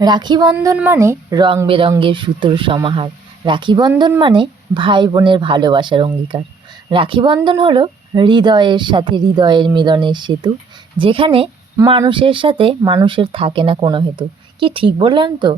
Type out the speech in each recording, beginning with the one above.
রাখি বন্ধন মানে রং বেরঙের সুতোর সমাহার। রাখি বন্ধন মানে ভাই বোনের ভালোবাসার অঙ্গীকার। রাখি বন্ধন হলো হৃদয়ের সাথে হৃদয়ের মিলনের সেতু, যেখানে মানুষের সাথে মানুষের থাকে না কোনো হেতু। কি ঠিক বললাম তো?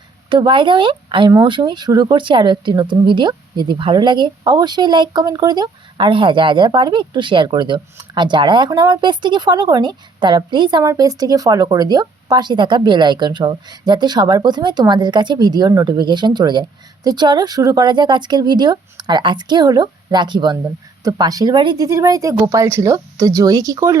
তো বাই দা ওয়ে আমি মৌসুমি শুরু করছি আরও একটি নতুন ভিডিও যদি ভালো লাগে, অবশ্যই লাইক কমেন্ট করে দিও। আর হ্যাঁ যারা যারা পারবে, একটু শেয়ার করে দিও। আর যারা এখন আমার পেজটিকে ফলো করেনি, তারা প্লিজ আমার পেজটিকে ফলো করে দিও, পাশে থাকা বেল আইকন সহ, যাতে সবার প্রথমে তোমাদের কাছে ভিডিওর নোটিফিকেশন চলে যায়। তো চলো, শুরু করা যাক আজকের ভিডিও আর আজকে হলো রাখি বন্ধন। তো পাশের বাড়ির দিদির বাড়িতে গোপাল ছিল, তো জয়ী কী করল?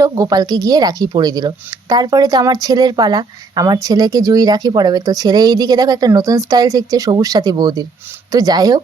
গোপালকে গিয়ে রাখি পরিয়ে দিল। তারপরে তো আমার ছেলের পালা। আমার ছেলেকে জয়ী রাখি পরাবে। তো ছেলে এইদিকে দেখো একটা নতুন স্টাইল শিখছে সবুজ সাথী বৌদির। তো যাই হোক,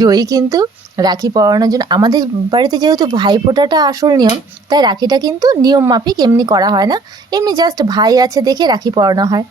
জয়ী কিন্তু রাখি পরানোর জন্য। আমাদের বাড়িতে যেহেতু ভাইফোঁটাটা আসল নিয়ম, তাই রাখিটা কিন্তু নিয়ম মাফিক এমনি করা হয় না। এমনি জাস্ট ভাই আছে দেখে রাখি পরানো হয়।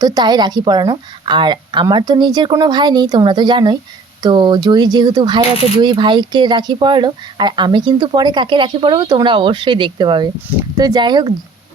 তো তাই রাখি পরানো। আর আমার তো নিজের কোনো ভাই নেই, তোমরা তো জানোই। তো জয়ী যেহেতু ভাই আছে, জয়ী ভাইকে রাখি পরালো। আর আমি কিন্তু পরে কাকে রাখি পরাবো, তোমরা অবশ্যই দেখতে পাবে। তো যাই হোক,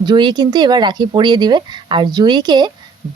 জয়ী কিন্তু এবার রাখি পরিয়ে দিবে। আর জয়ীকে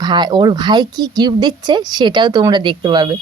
ভাই, ওর ভাই কি গিফট দিচ্ছে সেটাও তোমরা দেখতে পাবে।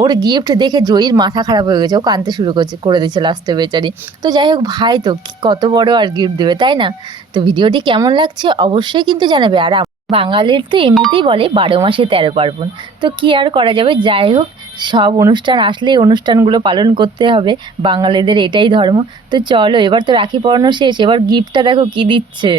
ওর গিফট দেখে জয়ীর মাথা খারাপ হয়ে গেছে, ও কাঁদতে শুরু করছে, করে দিচ্ছে লাস্টে বেচারি। তো যাই হোক ভাই তো কত বড় আর গিফট দেবে, তাই না? তো ভিডিওটি কেমন লাগছে অবশ্যই কিন্তু জানাবে। আর বাঙালির তো এমনিতেই বলে বারো মাসে তেরো পার্বণ। তো কি আর করা যাবে? যাই হোক, সব অনুষ্ঠান আসলেই অনুষ্ঠানগুলো পালন করতে হবে। বাঙালিদের এটাই ধর্ম। তো চলো, এবার তো রাখি পরানো শেষ। এবার গিফটটা দেখো কি দিচ্ছে।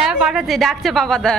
হ্যাঁ পাঠাচ্ছে ডাকছে পাপাদা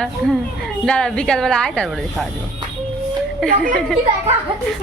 দাঁড়া বিকালবেলা আয় তারপরে খাওয়া যাব চকলেট কি দেখা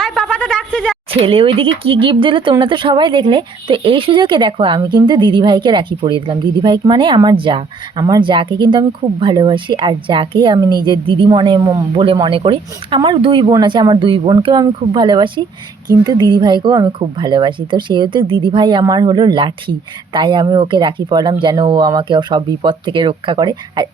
আয় পাপাটা ডাকছে যা ছেলে ওইদিকে কি গিফট দিল তোমরা তো সবাই দেখলে। তো এই সুযোগে দেখো, আমি কিন্তু দিদিভাইকে রাখি পরিয়ে দিলাম। দিদিভাই মানে আমার যা। আমার যাকে কিন্তু আমি খুব ভালোবাসি আর যাকে আমি নিজের দিদি মনে বলে মনে করি। আমার দুই বোন আছে, আমার দুই বোনকেও আমি খুব ভালোবাসি, কিন্তু দিদিভাইকেও আমি খুব ভালোবাসি। তো সেহেতু দিদিভাই আমার হলো লাঠি, তাই আমি ওকে রাখি পড়লাম যেন ও আমাকে সব বিপদ থেকে রক্ষা করে। আর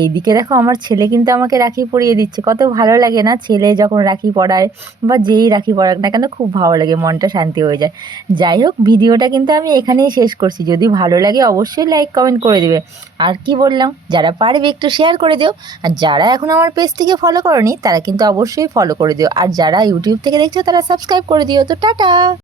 এইদিকে দেখো, আমার ছেলে কিন্তু আমাকে রাখি পরিয়ে দিচ্ছে। কত ভালো লাগে না ছেলে যখন রাখি পরায় বা যেই রাখি পরাক না কেন, খুব ভালো লাগে। মনটা শান্তি হয়ে যায়। যাই হোক, ভিডিওটা কিন্তু আমি এখানেই শেষ করছি। যদি ভালো লাগে অবশ্যই লাইক, কমেন্ট করে দেবে। আর কি বললাম, যারা পারবে একটু শেয়ার করে দিও। আর যারা এখন আমার পেজটিকে ফলো করনি, তারা কিন্তু অবশ্যই ফলো করে দিও। আর যারা ইউটিউব থেকে দেখছ, তারা সাবস্ক্রাইব করে দিও। তো টাটা!